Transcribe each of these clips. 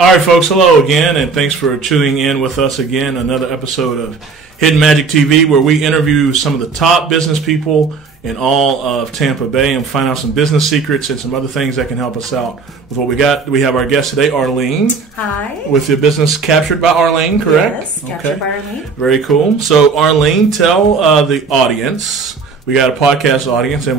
All right, folks, hello again, and thanks for tuning in with us again. Another episode of Hidden Magic TV, where we interview some of the top business people in all of Tampa Bay and find out some business secrets and some other things that can help us out with what we got. We have our guest today, Arlene, Hi. with your business captured by Arlene, correct? Yes, captured by Arlene. Very cool. So, Arlene, tell uh, the audience. We got a podcast audience, and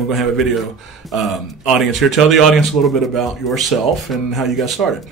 we're going to have a video um, audience here. Tell the audience a little bit about yourself and how you got started.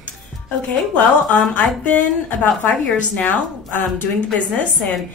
Okay, well, um, I've been about five years now um, doing the business, and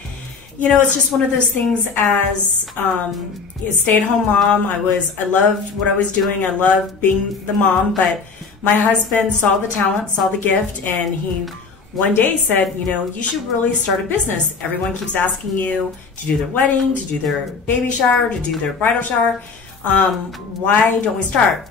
you know, it's just one of those things. As um, stay-at-home mom, I was I loved what I was doing. I loved being the mom, but my husband saw the talent, saw the gift, and he one day said, you know, you should really start a business. Everyone keeps asking you to do their wedding, to do their baby shower, to do their bridal shower. Um, why don't we start?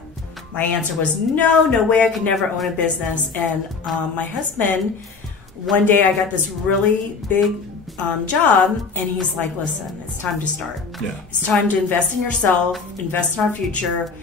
My answer was no, no way I could never own a business. And um, my husband, one day I got this really big um, job, and he's like, listen, it's time to start. Yeah. It's time to invest in yourself, invest in our future.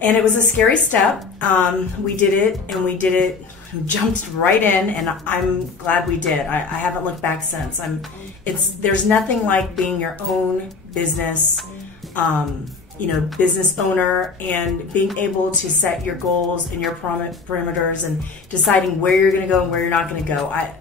And it was a scary step. Um, we did it, and we did it, jumped right in, and I'm glad we did. I, I haven't looked back since. I'm. It's there's nothing like being your own business. Um, you know, business owner and being able to set your goals and your param- parameters and deciding where you're going to go and where you're not going to go. I,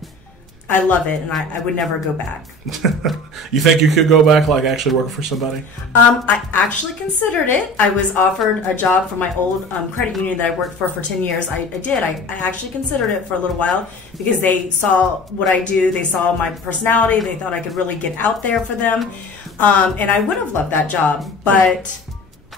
I love it, and I, I would never go back. you think you could go back, like actually work for somebody? Um, I actually considered it. I was offered a job from my old um, credit union that I worked for for 10 years. I, I did. I, I actually considered it for a little while because they saw what I do. They saw my personality. They thought I could really get out there for them. Um, and I would have loved that job, but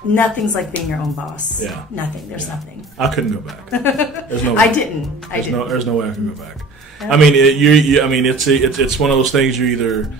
nothing's like being your own boss. Yeah. Nothing. There's nothing. I couldn't go back. There's no. I didn't. I There's didn't. no. There's no way I can go back. I mean, it, you, you. I mean, it's it's it's one of those things you're either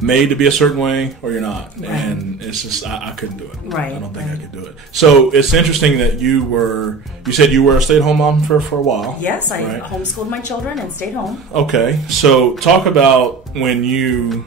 made to be a certain way or you're not, and it's just I, I couldn't do it. Right, I don't think I could do it. So it's interesting that you were. You said you were a stay-at-home mom for for a while. Yes, I Right. homeschooled my children and stayed home. Okay, so talk about when you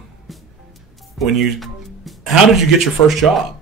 when you. How did you get your first job?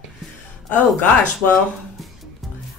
Oh gosh, well,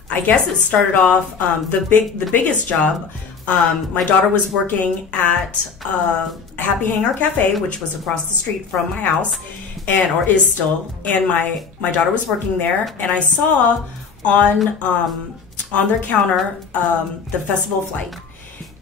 I guess it started off um, the big the biggest job. Um, my daughter was working at uh, Happy Hanger Cafe, which was across the street from my house, and or is still. And my my daughter was working there, and I saw on um, on their counter um, the festival flight,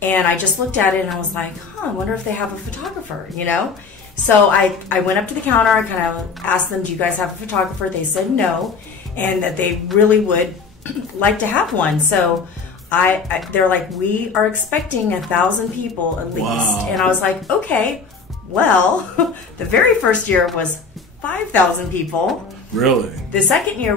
and I just looked at it and I was like, huh, I wonder if they have a photographer, you know. So I, I went up to the counter. I kind of asked them, "Do you guys have a photographer?" They said no, and that they really would like to have one. So I, I they're like, "We are expecting a thousand people at least," Wow. and I was like, "Okay." Well, the very first year was five thousand people. Really? The second year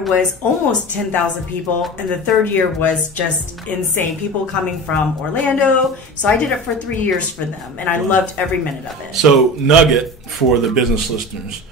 was almost 10,000 people, and the third year was just insane. People coming from Orlando. So I did it for three years for them, and I loved every minute of it. So, nugget for the business listeners: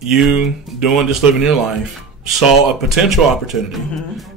you doing just living your life, saw a potential opportunity.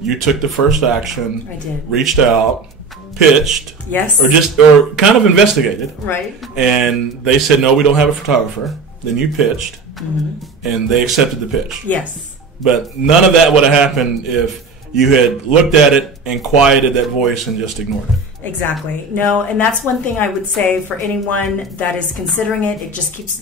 You took the first action. Mm-hmm. I did. Reached out, pitched, Yes. or just or kind of investigated, right? and they said no, we don't have a photographer. Then you pitched, Mm-hmm. and they accepted the pitch. Yes. But none of that would have happened if you had looked at it and quieted that voice and just ignored it. Exactly. No, and that's one thing I would say for anyone that is considering it, it just keeps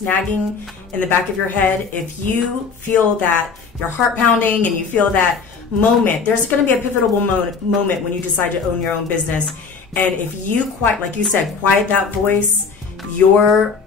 nagging in the back of your head. If you feel that your heart pounding and you feel that moment, there's going to be a pivotal mo- moment when you decide to own your own business. And if you quiet, like you said, quiet that voice, you're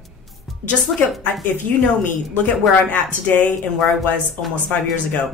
just look at if you know me look at where i'm at today and where i was almost five years ago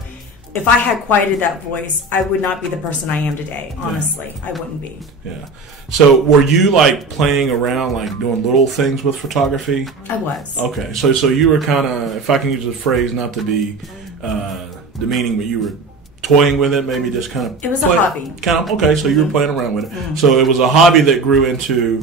if i had quieted that voice i would not be the person i am today honestly i wouldn't be Yeah. So, were you like playing around, like doing little things with photography? i was Okay, so so you were kind of, if I can use the phrase, not to be uh, demeaning, but you were toying with it, maybe just kind of. It was a hobby. Mm-hmm. Kind of okay. So you were playing around with it. So it was a hobby that grew into.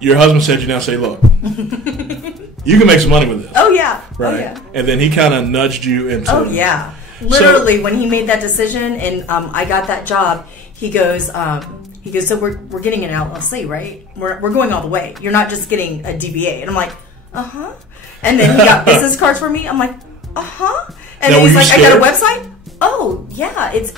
Your husband said you now say, look, you can make some money with this, oh yeah right? oh yeah And then he kind of nudged you into. oh yeah literally when he made that decision and um, i got that job he goes um, he goes so we're, we're getting an llc right? We're, we're going all the way. You're not just getting a dba and i'm like uh-huh. And then he got business cards for me. I'm like uh-huh. And Now, then he's like i got a website? Oh yeah. It's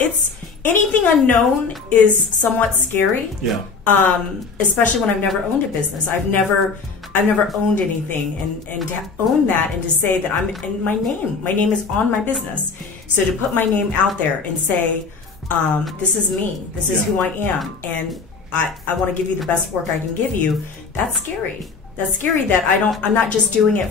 it's anything unknown is somewhat scary. Yeah. Um, especially when I've never owned a business. I've never I've never owned anything and, and to own that and to say that I'm in my name. My name is on my business. So to put my name out there and say, um, this is me, this is Yeah. who I am, and I, I want to give you the best work I can give you, that's scary. That's scary that I don't I'm not just doing it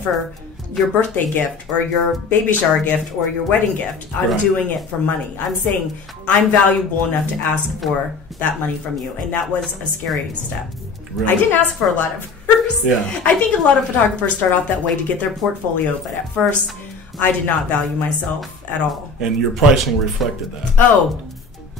for your birthday gift or your baby shower gift or your wedding gift. I'm Right. doing it for money. I'm saying I'm valuable enough to ask for that money from you. And that was a scary step. Really? I didn't ask for a lot at first. Yeah. I think a lot of photographers start off that way to get their portfolio, but at first I did not value myself at all. And your pricing reflected that. Oh,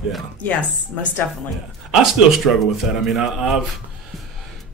Yeah. yes, most definitely. Yeah. I still struggle with that. I mean, I, I've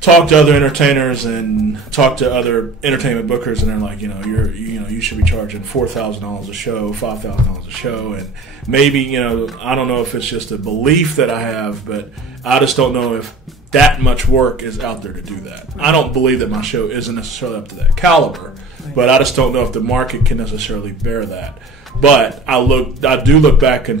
talked to other entertainers and talk to other entertainment bookers, and they're like, you know, you're, you know, you should be charging four thousand dollars a show, five thousand dollars a show, and maybe, you know, I don't know if it's just a belief that I have, but I just don't know if that much work is out there to do that. I don't believe that my show isn't necessarily up to that caliber, but I just don't know if the market can necessarily bear that. But I look, I do look back in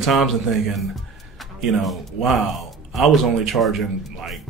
times and thinking, you know, wow, I was only charging like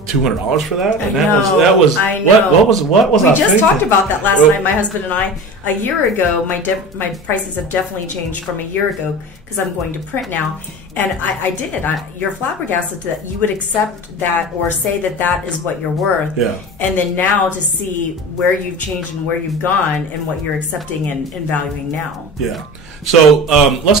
two hundred dollars for that, and I that was that was I know. what what was what was we I just thinking? talked about that last Well, night, my husband and I. A year ago, my de- my prices have definitely changed from a year ago because I'm going to print now, and I, I did. I, you're flabbergasted that you would accept that or say that that is what you're worth. Yeah. And then now to see where you've changed and where you've gone and what you're accepting and, and valuing now. Yeah. So um, let's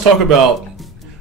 talk about.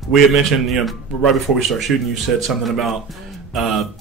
We had mentioned, you know, right before we start shooting, you said something about uh,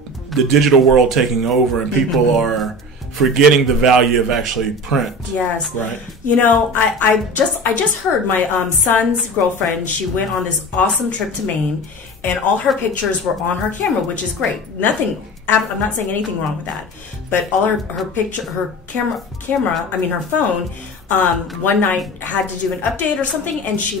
the digital world taking over, and people Mm-hmm. are forgetting the value of actually print. Yes. Right. You know, I, I just I just heard my um, son's girlfriend. She went on this awesome trip to Maine, and all her pictures were on her camera, which is great. Nothing. I'm not saying anything wrong with that, but all her her picture, her camera, camera. I mean, her phone. Um, one night had to do an update or something, and she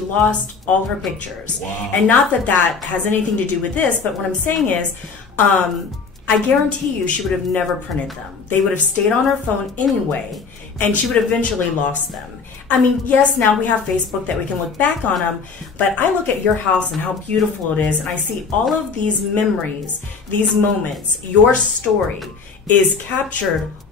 lost all her pictures. Wow. And not that that has anything to do with this, but what I'm saying is. Um, I guarantee you she would have never printed them. They would have stayed on her phone anyway, and she would have eventually lost them. I mean, yes, now we have Facebook that we can look back on them, but I look at your house and how beautiful it is, and I see all of these memories, these moments, your story is captured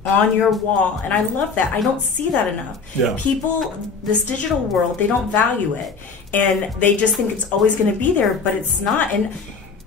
on your wall, and I love that. I don't see that enough. Yeah. People, this digital world, they don't value it, and they just think it's always going to be there, but it's not. And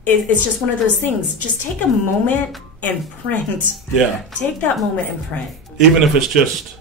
it, it's just one of those things. Just take a moment and print. Yeah. Take that moment and print. Even if it's just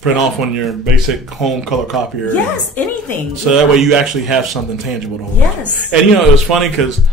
print off on your basic home color copier. Yes, anything. So that way you actually have something tangible to hold. Yes. And you know, it was funny because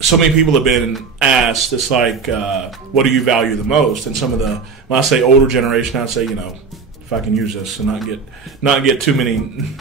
so many people have been asked, it's like, uh, what do you value the most? And some of the, when I say older generation, I'd say, you know, if I can use this and not get not get too many,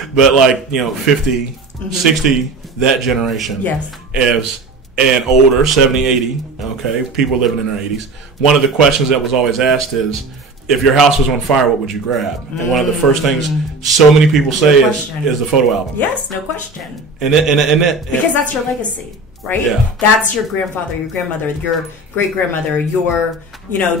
but like you know, 50, 60, that generation. Yes. is and older, 70, 80, okay, people living in their 80s. One of the questions that was always asked is, if your house was on fire, what would you grab? And one of the first things mm. so many people say is, is the photo album. Yes, no question. And it, and it, and it, Because that's your legacy, right? Yeah. That's your grandfather, your grandmother, your great grandmother, your you know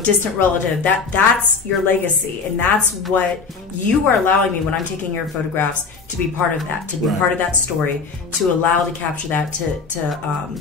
distant relative. That that's your legacy, and that's what you are allowing me when I'm taking your photographs to be part of that, to be Right. part of that story, to allow to capture that, to to um,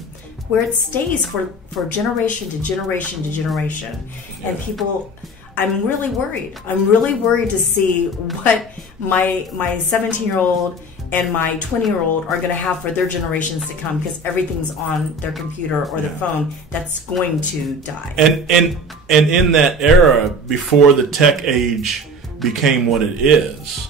where it stays for for generation to generation to generation, and people. I'm really worried. I'm really worried to see what my my 17 year old and my 20 year old are going to have for their generations to come because everything's on their computer or their Yeah. phone that's going to die. and and and in that era before the tech age became what it is,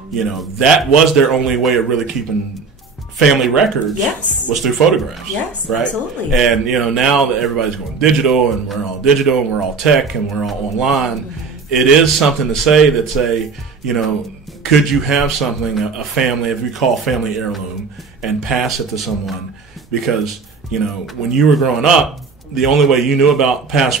you know, that was their only way of really keeping family records. Yes. was through photographs. Yes, right. absolutely. And you know, now that everybody's going digital, and we're all digital, and we're all tech, and we're all online, Mm-hmm. It is something to say that say, you know, could you have something a, family, if we call family heirloom, and pass it to someone because you know when you were growing up. The only way you knew about past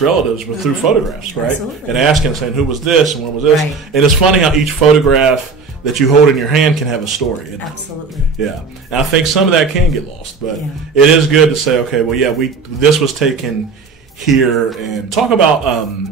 relatives was through photographs, right? Mm-hmm. Absolutely. And asking, saying, "Who was this and when was this?" Right. And it's funny how each photograph that you hold in your hand can have a story. Absolutely. Yeah, and I think some of that can get lost, but Yeah. it is good to say, okay, well, yeah, we this was taken here, and talk about um,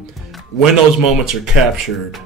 when those moments are captured.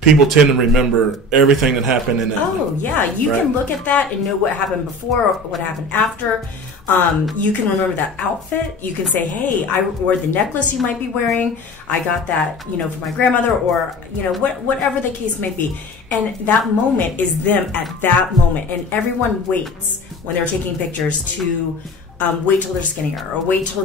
people tend to remember everything that happened in that. Oh yeah, you Right. can look at that and know what happened before or what happened after. Um, you can remember that outfit. You can say, "Hey, I wore the necklace you might be wearing. I got that, you know, for my grandmother, or you know, what, whatever the case may be." And that moment is them at that moment, and everyone waits when they're taking pictures to. Um, wait till they're skinnier, or wait till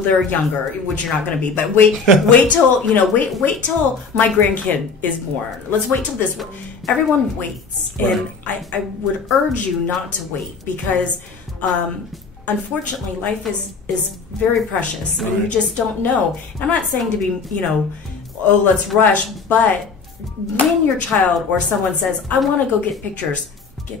they're younger, which you're not going to be. But wait, wait till you know, wait, wait till my grandkid is born. Let's wait till this. Everyone waits, and I, I would urge you not to wait because um, unfortunately life is is very precious and you just don't know i'm not saying to be you know oh let's rush but when your child or someone says i want to go get pictures get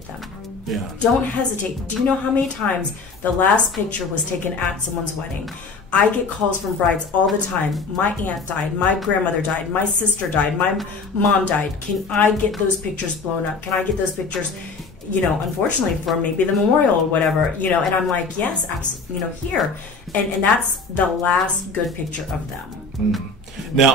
them Yeah. don't hesitate. Do you know how many times the last picture was taken at someone's wedding? I get calls from brides all the time. My aunt died, my grandmother died, my sister died, my mom died. Can I get those pictures blown up? Can I get those pictures, you know, unfortunately for maybe the memorial or whatever, you know? And I'm like, yes, absolutely, you know, here. And and that's the last good picture of them. Mm-hmm. Now,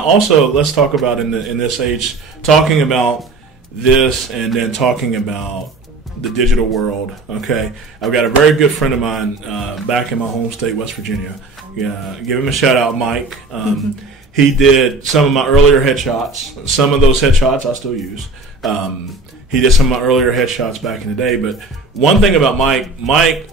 also, let's talk about in the in this age, talking about this, and then talking about the digital world. Okay, I've got a very good friend of mine uh, back in my home state, West Virginia. Yeah, give him a shout out, Mike. Um, he did some of my earlier headshots. Some of those headshots I still use. Um, he did some of my earlier headshots back in the day. But one thing about Mike, Mike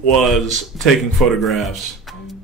was taking photographs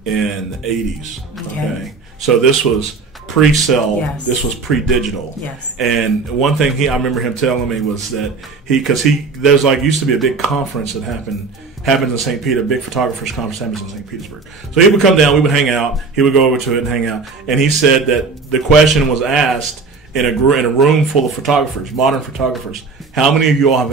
in the 80s. Okay. okay? So this was pre-cell. Yes. This was pre-digital. Yes. And one thing he, I remember him telling me was that he, because he, there's like used to be a big conference that happened happens in St. Peter, big photographers conference happens in St. Petersburg. So he would come down, we would hang out, he would go over to it and hang out, and he said that the question was asked in a in a room full of photographers, modern photographers, how many of you all have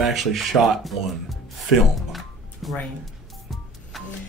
actually shot on film? Right.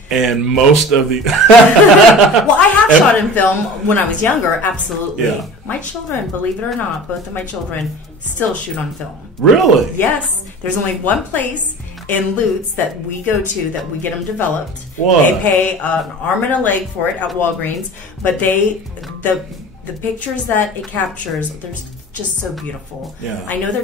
And most of the Well, I have shot in film when I was younger, absolutely. Yeah. My children, believe it or not, both of my children still shoot on film. really, Yes, there's only one place in Lutz that we go to that we get them developed. What? They pay an arm and a leg for it at Walgreens, but they the the pictures that it captures, they're just so beautiful. Yeah. I know they're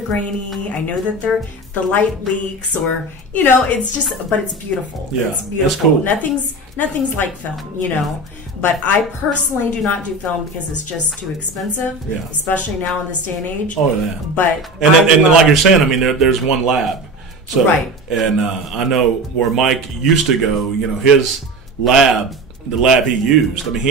grainy. I know that they're the light leaks, or you know, it's just, but it's beautiful. Yeah, it's that's beautiful. cool. Nothing's nothing's like film, you know. But I personally do not do film because it's just too expensive, Yeah. especially now in this day and age. oh yeah. But And, then, and love- like you're saying, I mean, there, there's one lab. So, Right. And uh, I know where Mike used to go. You know, his lab, the lab he used. I mean, he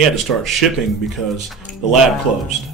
had to start shipping because the lab Wow. closed.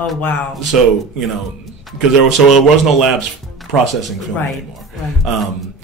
Oh wow! So you know, because there was so there was no labs processing film Right, anymore. right. Um,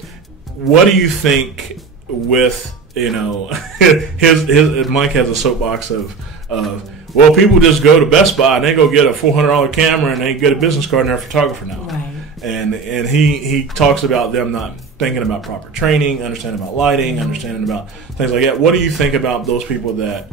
what do you think with you know his his Mike has a soapbox of of well people just go to Best Buy and they go get a four hundred dollar camera and they get a business card and they're a photographer now. Right. And and he he talks about them not thinking about proper training, understanding about lighting, understanding about things like that. What do you think about those people that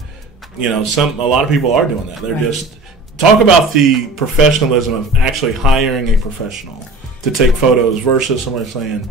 you know some a lot of people are doing that. They're Right. just talk about the professionalism of actually hiring a professional to take photos versus somebody saying,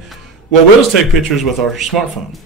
"Well, we'll just take pictures with our smartphone."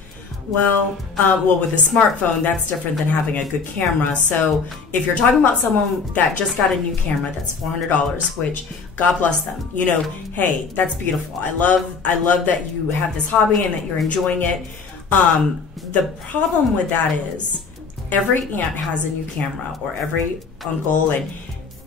Well, uh, well, with a smartphone, that's different than having a good camera. So, if you're talking about someone that just got a new camera, that's four hundred dollars. Which, God bless them. You know, hey, that's beautiful. I love, I love that you have this hobby and that you're enjoying it. Um, the problem with that is, every aunt has a new camera, or every uncle, and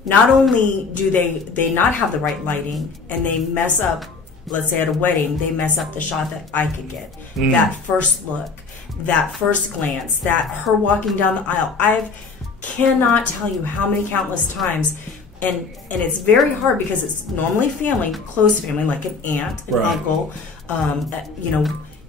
not only do they they not have the right lighting, and they mess up let's say at a wedding, they mess up the shot that I could get. That first look, that first glance, that her walking down the aisle. I've cannot tell you how many countless times and and it's very hard because it's normally family, close family, like an aunt, an Right. uncle, um, uh, you know,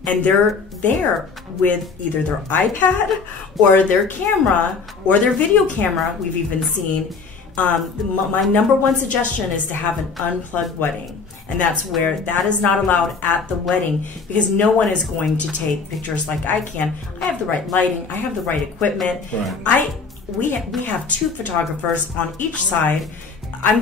and they're there with either their iPad or their camera or their video camera. We've even seen. Um, my, number one suggestion is to have an unplugged wedding, and that's where that is not allowed at the wedding because no one is going to take pictures like I can. I have the right lighting, I have the right equipment. Right. I we ha- we have two photographers on each side. I'm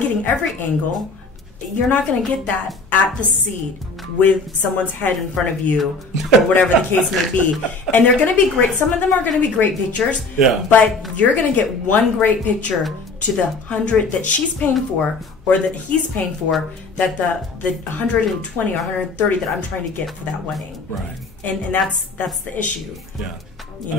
getting every angle. You're not going to get that at the seat with someone's head in front of you or whatever the case may be. And they're going to be great. Some of them are going to be great pictures. Yeah. But you're going to get one great picture to the hundred that she's paying for or that he's paying for that the the 120 or 130 that I'm trying to get for that wedding. Right. And and that's that's the issue. Yeah. you I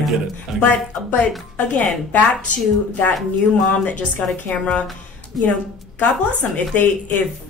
know. get it. I get but it. but again, back to that new mom that just got a camera. You know, God bless them if they if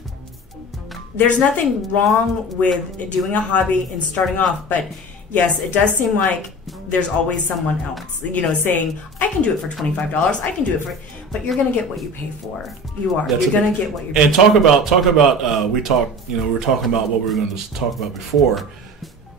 there's nothing wrong with doing a hobby and starting off, but yes, it does seem like there's always someone else, you know, saying, I can do it for $25, I can do it for, but you're going to get what you pay for. You are. That's you're going to get what you pay And talk about talk about uh, we talk you know we were talking about what we were going to talk about before,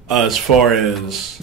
uh, as far as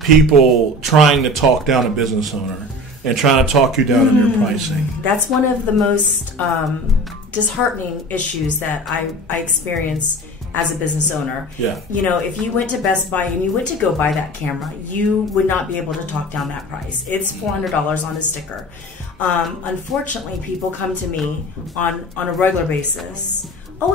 people trying to talk down a business owner and trying to talk you down on Mm. your pricing. That's one of the most um, disheartening issues that I, I experience as a business owner. Yeah. You know, if you went to Best Buy and you went to go buy that camera, you would not be able to talk down that price. It's $400 on a sticker. Um, unfortunately, people come to me on, on a regular basis. Oh,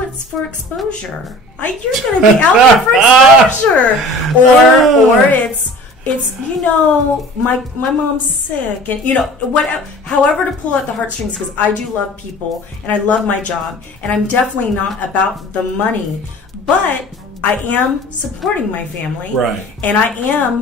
it's for exposure. I, you're going to be out there for exposure. Or, or it's it's you know my my mom's sick and you know what however to pull out the heartstrings because i do love people and i love my job and i'm definitely not about the money but i am supporting my family Right. and i am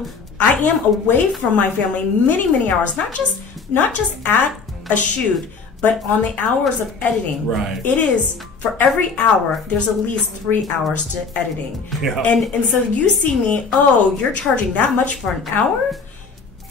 i am away from my family many many hours not just not just at a shoot but on the hours of editing Right. it is for every hour there's at least three hours to editing Yeah. and and so you see me oh you're charging that much for an hour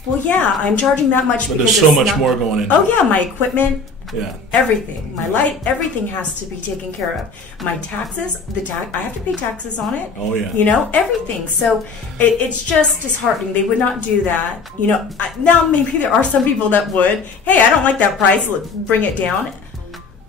well yeah i'm charging that much But because there's so much not- more going into oh yeah my equipment Yeah. everything. My light everything has to be taken care of. My taxes the tax i have to pay taxes on it. Oh, yeah. you know everything. So it, it's just disheartening. They would not do that. You know I, now maybe there are some people that would. Hey i don't like that price. Let bring it down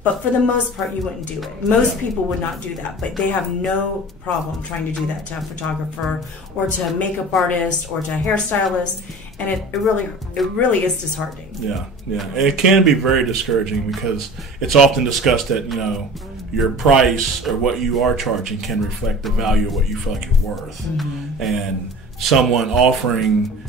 but for the most part you wouldn't do it most people would not do that but they have no problem trying to do that to a photographer or to a makeup artist or to a hairstylist and it, it really it really is disheartening Yeah, yeah. And it can be very discouraging because it's often discussed that, you know, your price or what you are charging can reflect the value of what you feel like you're worth. Mm-hmm. And someone offering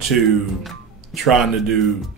to trying to do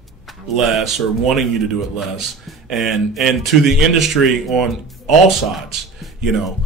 less or wanting you to do it less and and to the industry on all sides, you know,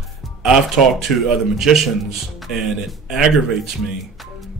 I've talked to other magicians and it aggravates me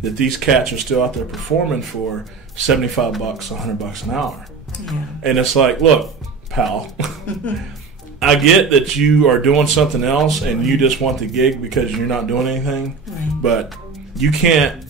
that these cats are still out there performing for 75 bucks, 100 bucks an hour. yeah And it's like, look, pal, I get that you are doing something else and you just want the gig because you're not doing anything, Right. but you can't,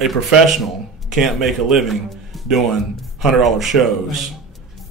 a professional can't make a living doing $100 shows. Right.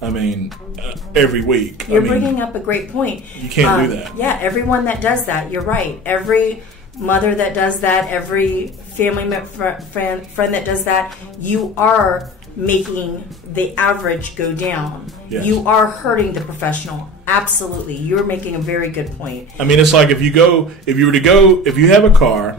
I mean, uh, every week. You're I mean, bringing up a great point. You can't do Um, that. Yeah, everyone that does that, you're right. Every mother that does that, every family mem- fr- friend, friend that does that, you are making the average go down. Yes. You are hurting the professional. Absolutely. You're making a very good point. I mean, it's like if you go, if you were to go, if you have a car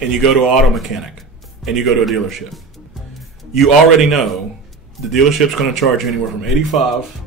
and you go to an auto mechanic and you go to a dealership, you already know the dealership's going to charge you anywhere from 85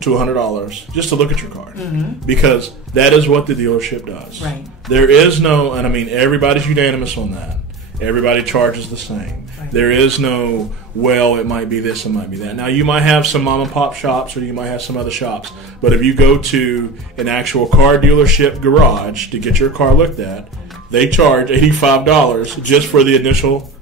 to $100 just to look at your car mm-hmm. because that is what the dealership does. Right. There is no, and I mean, everybody's unanimous on that. Everybody charges the same. Right. There is no, well, it might be this, it might be that. Now, you might have some mom and pop shops or you might have some other shops, but if you go to an actual car dealership garage to get your car looked at, they charge $85 just for the initial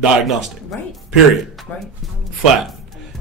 diagnostic. Right. Period Right. Flat.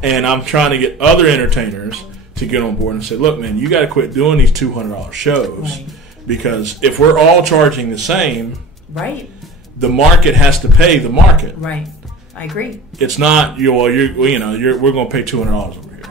And I'm trying to get other entertainers to get on board and say, look, man, you got to quit doing these $200 shows Right. because if we're all charging the same, Right. the market has to pay the market. Right. I agree. It's not you. Well, you're you know you're, we're going to pay two hundred dollars over here.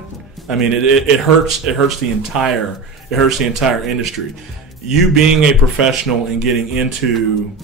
I mean, it, it, it hurts. It hurts the entire. It hurts the entire industry. You being a professional and getting into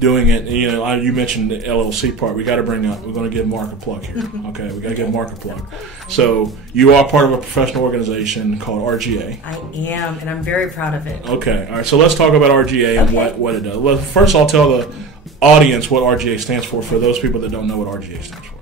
doing it. You know, I, you mentioned the LLC part. We got to bring up. We're going to give Mark a plug here. Okay, we got to give Mark a plug. So you are part of a professional organization called RGA. I am, and I'm very proud of it. Okay, all right. So let's talk about RGA and what, what it does. Well, first, I'll tell the audience what RGA stands for. For those people that don't know what RGA stands for.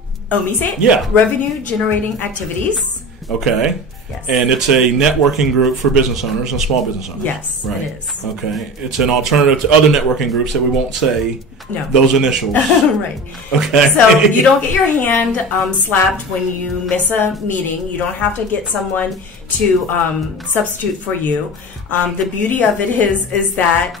Oh, me say it? Yeah. Revenue generating activities. Okay. Yes. And it's a networking group for business owners and small business owners. Yes, right. it is. Okay, it's an alternative to other networking groups that we won't say No. those initials. right. Okay. So you don't get your hand um, slapped when you miss a meeting. You don't have to get someone to um, substitute for you. Um, the beauty of it is is that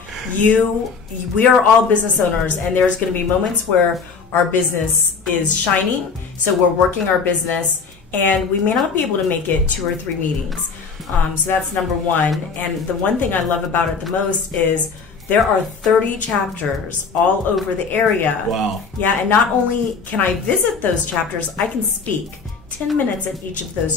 you we are all business owners, and there's going to be moments where our business is shining. So we're working our business, and we may not be able to make it two or three meetings. Um, so that's number one. And the one thing I love about it the most is there are 30 chapters all over the area. Wow. Yeah, and not only can I visit those chapters, I can speak 10 minutes at each of those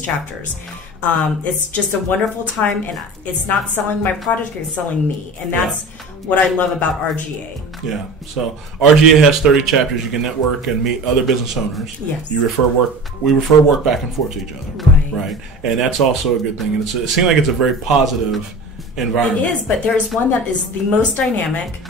chapters. Um, it's just a wonderful time, and it's not selling my product, it's selling me. And that's what I love about RGA. Yeah. So RGA has 30 chapters. You can network and meet other business owners. Yes. You refer work. We refer work back and forth to each other. Right. Right. And that's also a good thing. And it's, it seems like it's a very positive environment. It is, but there's one that is the most dynamic,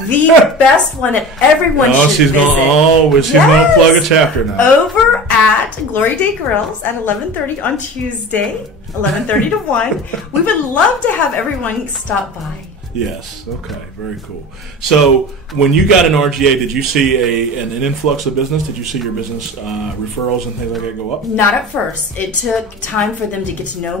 the best one that everyone Oh, should she's visit. going. Oh, she's going to plug a chapter now. over at Glory Days Grill at 11:30 on Tuesday, 11:30 to 1. We would love to have everyone stop by. Yes. Okay. Very cool. So, when you got an RGA, did you see a an, an influx of business? Did you see your business uh, referrals and things like that go up? Not at first. It took time for them to get to know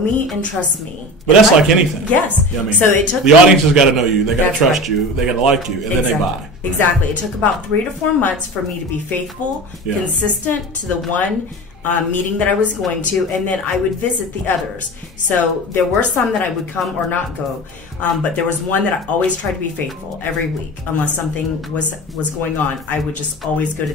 me and trust me. But that's And I- like anything. Yes. I mean, so it took the me- audience has got to know you. They got to trust right. you. They got to like you, and then they buy. Exactly. It took about three to four months for me to be faithful, Yeah. consistent to the one um, meeting that I was going to, and then I would visit the others. So there were some that I would come or not go, um, but there was one that I always tried to be faithful every week, unless something was was going on. I would just always go to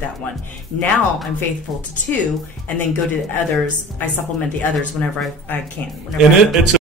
that one. Now I'm faithful to two, and then go to the others. I supplement the others whenever I, I can. Whenever And I it, it's